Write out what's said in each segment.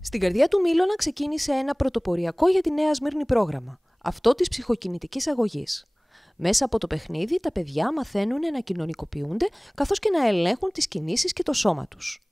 Στην καρδιά του Μήλωνα ξεκίνησε ένα πρωτοποριακό για τη Νέα Σμύρνη πρόγραμμα, αυτό της ψυχοκινητικής αγωγής. Μέσα από το παιχνίδι, τα παιδιά μαθαίνουν να κοινωνικοποιούνται, καθώς και να ελέγχουν τις κινήσεις και το σώμα τους.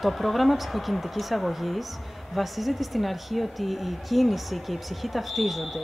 Το πρόγραμμα ψυχοκινητικής αγωγής βασίζεται στην αρχή ότι η κίνηση και η ψυχή ταυτίζονται.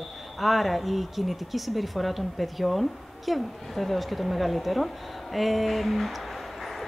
Άρα η κινητική συμπεριφορά των παιδιών και βεβαίως και των μεγαλύτερων ε,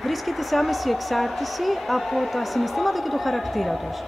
βρίσκεται σε άμεση εξάρτηση από τα συναισθήματα και το χαρακτήρα τους.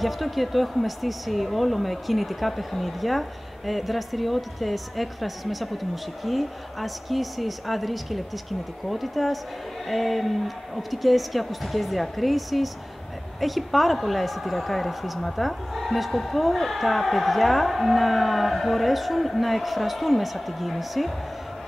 Γι' αυτό και το έχουμε στήσει όλο με κινητικά παιχνίδια, ε, δραστηριότητες έκφρασης μέσα από τη μουσική, ασκήσεις αδρής και λεπτής κινητικότητας, ε, οπτικές και ακουστικές διακρίσεις. Έχει πάρα πολλά αισθητηριακά ερεθίσματα με σκοπό τα παιδιά να μπορέσουν να εκφραστούν μέσα από την κίνηση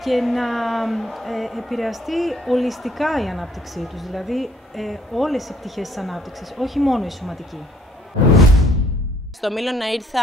και να ε, επηρεαστεί ολιστικά η ανάπτυξή τους, δηλαδή ε, όλες οι πτυχές της ανάπτυξης, όχι μόνο η σωματική. Στο να ήρθα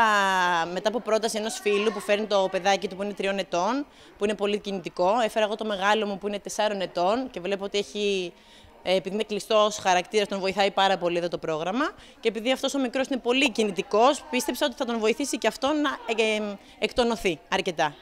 μετά από πρόταση ενός φίλου που φέρνει το παιδάκι του που είναι τριών ετών, που είναι πολύ κινητικό. Έφερα εγώ το μεγάλο μου που είναι τεσσάρων ετών και βλέπω ότι έχει ε, επειδή είναι κλειστός χαρακτήρας, τον βοηθάει πάρα πολύ εδώ το πρόγραμμα. Και επειδή αυτός ο μικρός είναι πολύ κινητικός, πίστεψα ότι θα τον βοηθήσει και αυτό να ε, εκτονωθεί αρκετά.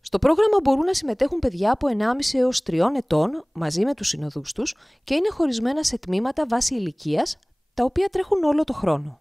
Στο πρόγραμμα μπορούν να συμμετέχουν παιδιά από 1,5 έως 3 ετών μαζί με τους συνοδούς τους και είναι χωρισμένα σε τμήματα βάση ηλικίας, τα οποία τρέχουν όλο το χρόνο.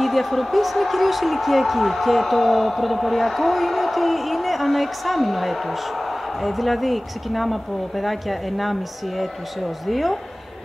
Η διαφοροποίηση είναι κυρίως ηλικιακή και το πρωτοποριακό είναι ότι είναι αναεξάμεινο έτους. Ε, δηλαδή ξεκινάμε από παιδάκια 1,5 έτους έως 2,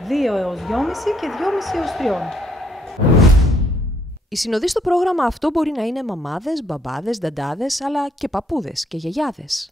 2 έως 2,5 και 2,5 έως 3. Οι συνοδοί στο πρόγραμμα αυτό μπορεί να είναι μαμάδες, μπαμπάδες, δαντάδες, αλλά και παππούδες και γιαγιάδες.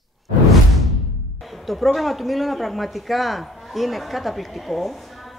Το πρόγραμμα του Μίλωνα πραγματικά είναι καταπληκτικό.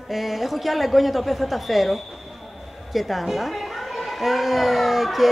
Ε, έχω και άλλα εγγόνια τα οποία θα τα φέρω και τα άλλα. Ε, και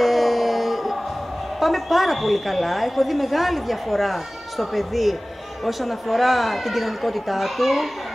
πάμε πάρα πολύ καλά. Έχω δει μεγάλη διαφορά στο παιδί όσον αφορά την κοινωνικότητά του,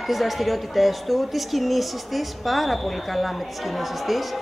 τις δραστηριότητές του, τις κινήσεις της, πάρα πολύ καλά με τις κινήσεις της.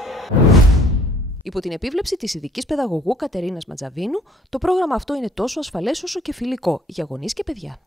Υπό την επίβλεψη της ειδικής παιδαγωγού Κατερίνας Ματζαβίνου, το πρόγραμμα αυτό είναι τόσο ασφαλές όσο και φιλικό για γονείς και παιδιά.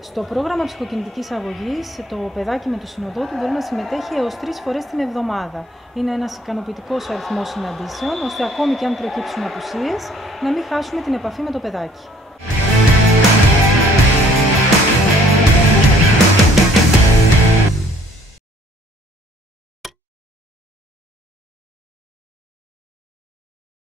Στο πρόγραμμα ψυχοκινητικής αγωγής, το παιδάκι με το συνοδό του μπορεί να συμμετέχει έως τρεις φορές την εβδομάδα. Είναι ένας ικανοποιητικός αριθμός συναντήσεων, ώστε ακόμη και αν προκύψουν απουσίες, να μην χάσουμε την επαφή με το παιδάκι.